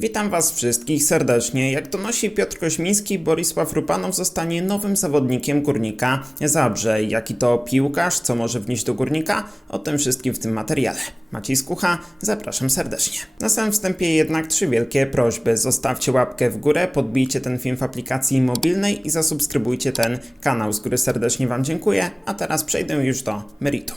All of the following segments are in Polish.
Witam Was wszystkich serdecznie. Jak donosi Piotr Koźmiński, Borisław Rupanow zostanie nowym zawodnikiem Górnika Zabrze. Jaki to piłkarz, co może wnieść do Górnika? O tym wszystkim w tym materiale. Maciej Skucha, zapraszam serdecznie. Na samym wstępie jednak trzy wielkie prośby. Zostawcie łapkę w górę, podbijcie ten film w aplikacji mobilnej i zasubskrybujcie ten kanał, z góry serdecznie Wam dziękuję. A teraz przejdę już do meritum.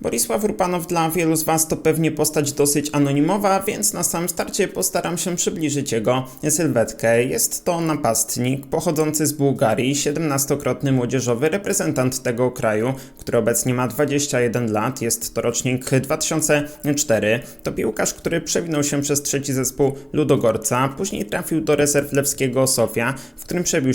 Borisław Rupanow dla wielu z Was to pewnie postać dosyć anonimowa, więc na samym starcie postaram się przybliżyć jego sylwetkę. Jest to napastnik pochodzący z Bułgarii, 17-krotny młodzieżowy reprezentant tego kraju, który obecnie ma 21 lat, jest to rocznik 2004. To piłkarz, który przewinął się przez trzeci zespół Ludogorca, później trafił do rezerw Lewskiego Sofia, w którym przebił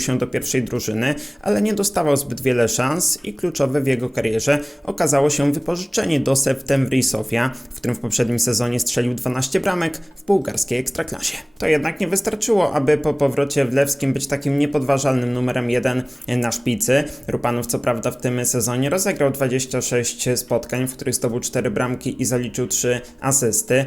się do pierwszej drużyny, ale nie dostawał zbyt wiele szans i kluczowe w jego karierze okazało się wypożyczenie do Septembrii Sofia, w którym w poprzednim sezonie strzelił 12 bramek w bułgarskiej ekstraklasie. To jednak nie wystarczyło, aby po powrocie w Lewskim być takim niepodważalnym numerem 1 na szpicy. Rupanów co prawda w tym sezonie rozegrał 26 spotkań, w których zdobył 4 bramki i zaliczył 3 asysty.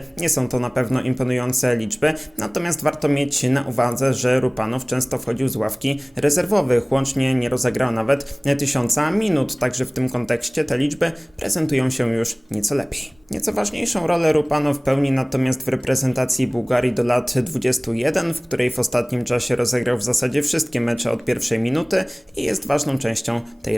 Nie są to na pewno imponujące liczby, natomiast warto mieć na uwadze, że Rupanow często wchodził z ławki rezerwowych, łącznie nie rozegrał nawet tysiąca minut, także w tym kontekście te liczby prezentują się już nieco lepiej. Nieco ważniejszą rolę Rupanow pełni natomiast w reprezentacji Bułgarii do lat 21, w której w ostatnim czasie rozegrał w zasadzie wszystkie mecze od pierwszej minuty i jest ważną częścią tej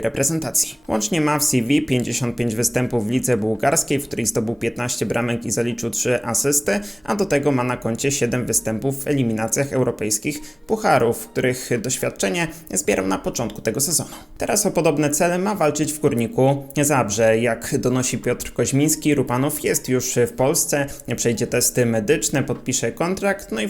reprezentacji. Łącznie ma w CV 55 występów w lidze bułgarskiej, w której zdobył 15 bramek i zaliczył 3 asysty, a do tego ma na koncie 7 występów w eliminacjach europejskich pucharów, których doświadczenie zbierał na początku tego sezonu. Teraz o podobne cele ma walczyć w Górniku Zabrze. Jak donosi Piotr Koźmiński, Rupanow jest już w Polsce, przejdzie testy medyczne, podpisze kontrakt, no i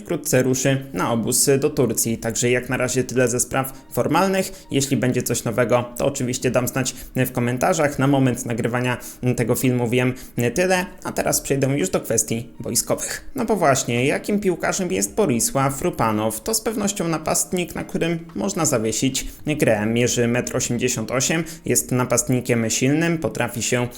wkrótce ruszy na obóz do Turcji. Także jak na razie tyle ze spraw formalnych. Jeśli będzie coś nowego, to oczywiście dam znać w komentarzach. Na moment nagrywania tego filmu wiem tyle, a teraz przejdę już do kwestii boiskowych. No bo właśnie, jakim piłkarzem jest Borisław Rupanow? To z pewnością napastnik, na którym można zawiesić grę. Mierzy 1,88 m, jest napastnikiem silnym, potrafi się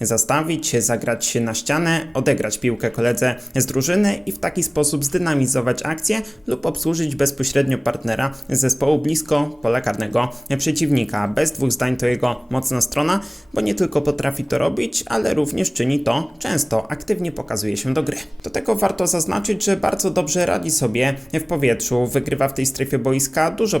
zastawić, zagrać na ścianę, odegrać piłkę koledze z drużyny i w taki sposób zdynamizować akcję lub obsłużyć bezpośrednio partnera zespołu blisko pola karnego przeciwnika. Bez dwóch zdań to jego mocna strona, bo nie tylko potrafi to robić, ale również czyni to często, aktywnie pokazuje się do gry. Do tego warto zaznaczyć, że bardzo dobrze radzi sobie w powietrzu, wygrywa w tej strefie boiska dużo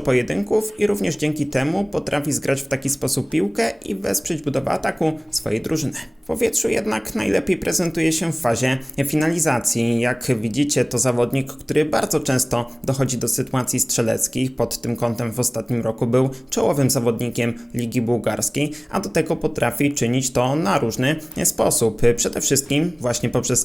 pojedynków i również dzięki temu potrafi zgrać w taki sposób piłkę i wesprzeć budowę ataku swojej drużyny. W powietrzu jednak najlepiej prezentuje się w fazie finalizacji. Jak widzicie, to zawodnik, który bardzo często dochodzi do sytuacji strzeleckich. Pod tym kątem w ostatnim roku był czołowym zawodnikiem Ligi Bułgarskiej, a do tego potrafi czynić to na różny sposób. Przede wszystkim właśnie poprzez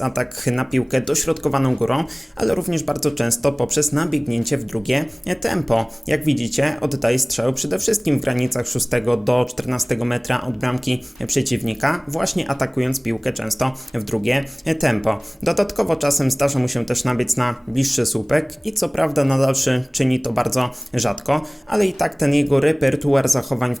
atak na piłkę dośrodkowaną górą, ale również bardzo często poprzez nabiegnięcie w drugie tempo. Jak widzicie, oddaje strzał przede wszystkim w granicach 6 do 14 metra od bramki przeciwnika, właśnie atakując piłkę często w drugie tempo. Dodatkowo czasem zdarza mu się też nabiec na bliższy słupek i co prawda na dalszy czyni to bardzo rzadko, ale i tak ten jego repertuar zachowań w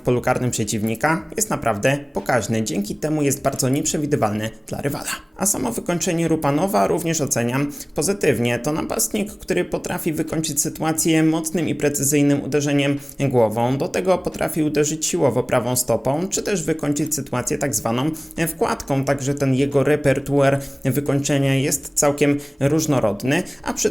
polu karnym przeciwnika jest naprawdę pokaźny. Dzięki temu jest bardzo nieprzewidywalny dla rywala. A samo wykończenie Rupanowa również oceniam pozytywnie. To napastnik, który potrafi wykończyć sytuację mocnym i precyzyjnym uderzeniem głową. Do tego potrafi uderzyć siłowo prawą stopą, czy też wykończyć sytuację tak zwaną wkładką, także ten jego repertuar wykończenia jest całkiem różnorodny, a przy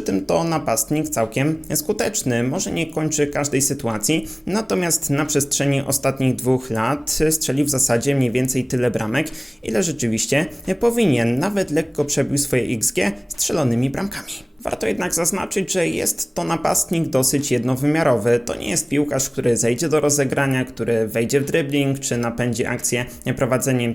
tym to napastnik całkiem skuteczny. Może nie kończy każdej sytuacji, natomiast na przestrzeni ostatnich dwóch lat strzelił w zasadzie mniej więcej tyle bramek, ile rzeczywiście powinien. Nawet lekko przebił swoje XG strzelonymi bramkami. Warto jednak zaznaczyć, że jest to napastnik dosyć jednowymiarowy. To nie jest piłkarz, który zejdzie do rozegrania, który wejdzie w dribbling czy napędzi akcję prowadzeniem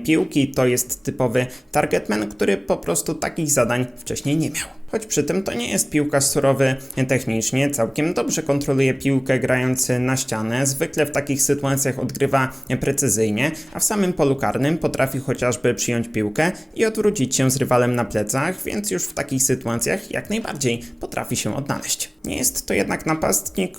piłki. To jest typowy targetman, który po prostu takich zadań wcześniej nie miał choć przy tym to nie jest piłkarz surowy technicznie, całkiem dobrze kontroluje piłkę grając na ścianę, zwykle w takich sytuacjach odgrywa precyzyjnie, a w samym polu karnym potrafi chociażby przyjąć piłkę i odwrócić się z rywalem na plecach, więc już w takich sytuacjach jak najbardziej potrafi się odnaleźć. Nie jest to jednak napastnik,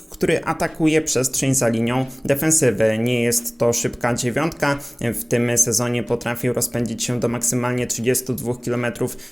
który atakuje przestrzeń za linią defensywy. Nie jest to szybka dziewiątka. W tym sezonie potrafił rozpędzić się do maksymalnie 32 km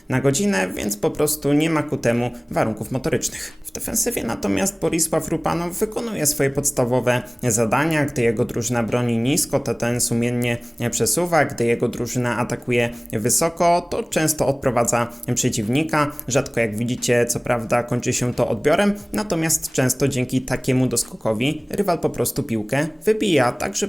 na godzinę, więc po prostu nie ma ku temu warunków motorycznych. W defensywie natomiast Borisław Rupanow wykonuje swoje podstawowe zadania, gdy jego drużyna broni nisko, to ten sumiennie przesuwa, gdy jego drużyna atakuje wysoko, to często odprowadza przeciwnika. Rzadko jak widzicie, co prawda kończy się to odbiorem, natomiast często dzięki takiemu doskokowi rywal po prostu piłkę wybija, także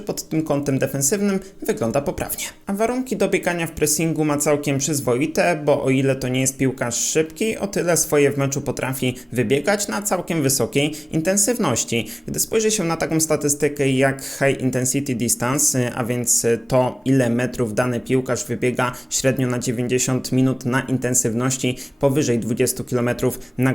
pod tym kątem defensywnym wygląda poprawnie. A warunki do biegania w pressingu ma całkiem przyzwoite, bo o ile to nie jest piłkarz szybki, o tyle swoje w meczu potrafi wybiegać na całkiem wysokiej intensywności. Gdy spojrzy się na taką statystykę jak High Intensity Distance, a więc to ile metrów dany piłkarz wybiega średnio na 90 minut na intensywności powyżej 20 km na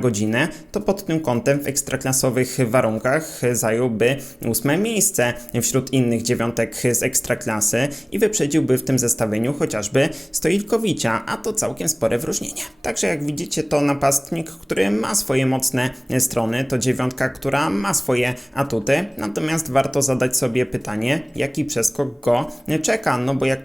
godzinę, to pod tym kątem w ekstraklasowych warunkach zająłby ósme miejsce wśród innych dziewiątek z ekstraklasy i wyprzedziłby w tym zestawieniu chociażby Stoilkowicza, a to całkiem spore wyróżnienie. Także jak widzicie to napastnik, który ma swoje mocne strony, to dziewiątka, która ma swoje atuty, natomiast warto zadać sobie pytanie, jaki przeskok go czeka, no bo jak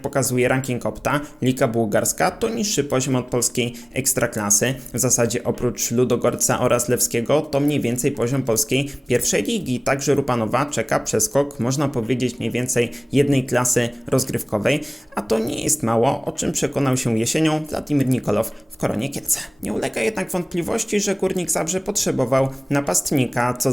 pokazuje ranking Opta, Liga Bułgarska to niższy poziom od polskiej ekstraklasy, w zasadzie oprócz Ludogorca oraz Lewskiego to mniej więcej poziom polskiej pierwszej ligi, także Rupanowa czeka przeskok, można powiedzieć mniej więcej jednej klasy rozgrywkowej, a to nie jest mało, o czym przekonał się jesienią Władimir Nikolow w Koronie Kielce. Nie ulega jednak wątpliwości, że Górnik Zabrze potrzebował napastnika, co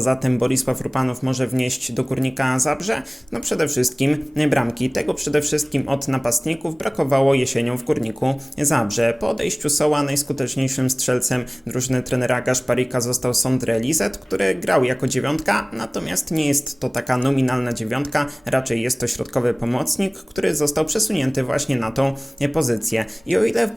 zatem Borisław Rupanow może wnieść do Górnika Zabrze? No przede wszystkim bramki. Tego przede wszystkim od napastników brakowało jesienią w Górniku Zabrze. Po odejściu Soła najskuteczniejszym strzelcem drużyny trenera Gaszparika został Sondre Lizet, który grał jako dziewiątka, natomiast nie jest to taka nominalna dziewiątka, raczej jest to środkowy pomocnik, który został przesunięty właśnie na tą pozycję. I o ile w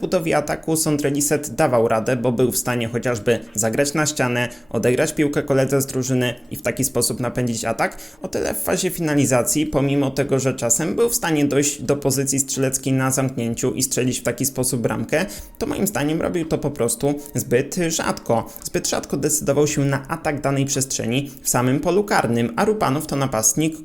budowie ataku Sondre Lizet dawał radę, bo był w stanie chociażby zagrać na ścianę, odegrać piłkę koledze z drużyny i w taki sposób napędzić atak, o tyle w fazie finalizacji, pomimo tego, że czasem był w stanie dojść do pozycji strzeleckiej na zamknięciu i strzelić w taki sposób bramkę, to moim zdaniem robił to po prostu zbyt rzadko. Zbyt rzadko decydował się na atak danej przestrzeni w samym polu karnym, a Rupanow to napastnik,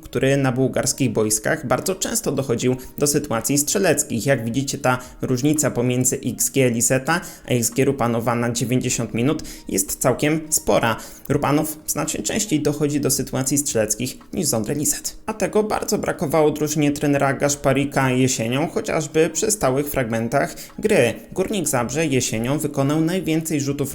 który na bułgarskich boiskach bardzo często dochodził do sytuacji strzeleckich. Jak widzicie, ta różnica pomiędzy XG Liseta a XG Rupanowa na 90 minut jest całkiem spora. Rupanow znacznie częściej dochodzi do sytuacji strzeleckich niż Zondre Liset. A tego bardzo brakowało drużynie trenera Gaszparika jesienią, chociażby przy stałych fragmentach gry. Górnik Zabrze jesienią wykonał najwięcej rzutów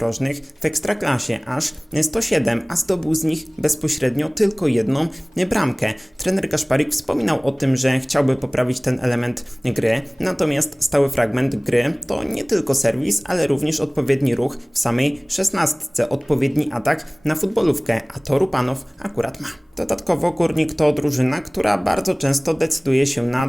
rożnych w ekstraklasie, aż 107, a zdobył z nich bezpośrednio tylko jedną bramkę. Trener Gaszparik wspominał o tym, że chciałby poprawić ten element gry, natomiast stały fragment gry to nie tylko serwis, ale również odpowiedni ruch w samej szesnastce, odpowiedni atak na futbolówkę, a to Rupanow akurat ma. Dodatkowo Górnik to drużyna, która bardzo często decyduje się na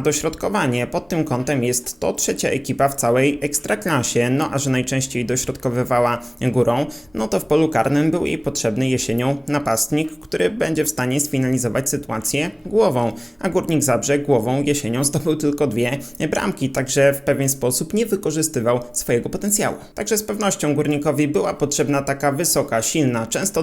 dośrodkowanie. Pod tym kątem jest to trzecia ekipa w całej ekstraklasie, no a że najczęściej dośrodkowywała górą, no to w polu karnym był jej potrzebny jesienią napastnik, który będzie w stanie sfinalizować sytuację głową. A Górnik Zabrze głową jesienią zdobył tylko dwie bramki, także w pewien sposób nie wykorzystywał swojego potencjału. Także z pewnością Górnikowi była potrzebna taka wysoka, silna, często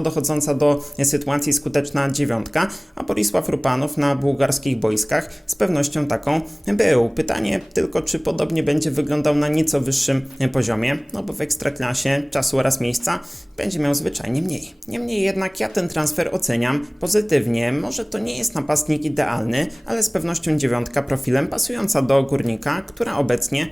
dochodząca do sytuacji skuteczna dziewiątka, a Borisław Rupanow na bułgarskich boiskach z pewnością taką był. Pytanie tylko, czy podobnie będzie wyglądał na nieco wyższym poziomie, no bo w ekstraklasie czasu oraz miejsca będzie miał zwyczajnie mniej. Niemniej jednak ja ten transfer oceniam pozytywnie. Może to nie jest napastnik idealny, ale z pewnością dziewiątka profilem pasująca do górnika, która obecnie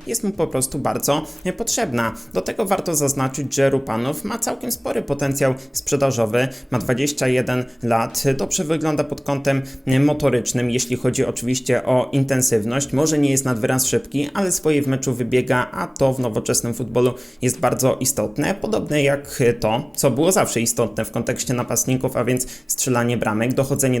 jest mu po prostu bardzo potrzebna. Do tego warto zaznaczyć, że Rupanow ma całkiem spory potencjał sprzedażowy, ma 21 lat, dobrze wygląda pod kątem motorycznym, jeśli chodzi oczywiście o intensywność. Może nie jest nad wyraz szybki, ale swoje w meczu wybiega, a to w nowoczesnym futbolu jest bardzo istotne. Podobne jak to, co było zawsze istotne w kontekście napastników, a więc strzelanie bramek, dochodzenie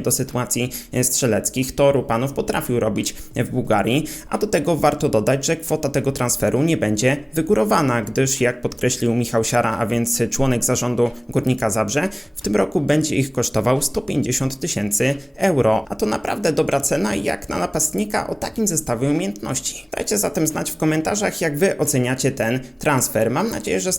do sytuacji strzeleckich. To Rupanów potrafił robić w Bułgarii, a do tego warto dodać, że kwota tego transferu nie będzie wygórowana, gdyż jak podkreślił Michał Siara, a więc członek zarządu Górnika Zabrze, w tym roku będzie ich kosztował 150 50 tysięcy euro, a to naprawdę dobra cena jak na napastnika o takim zestawie umiejętności. Dajcie zatem znać w komentarzach, jak wy oceniacie ten transfer. Mam nadzieję, że z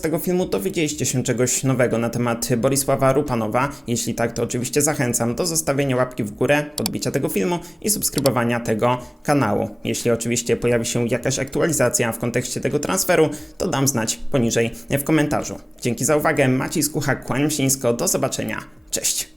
tego filmu dowiedzieliście się czegoś nowego na temat Borisława Rupanowa. Jeśli tak, to oczywiście zachęcam do zostawienia łapki w górę, podbicia tego filmu i subskrybowania tego kanału. Jeśli oczywiście pojawi się jakaś aktualizacja w kontekście tego transferu, to dam znać poniżej w komentarzu. Dzięki za uwagę, Maciej Skuchak, kłaniam się nisko, do zobaczenia, cześć!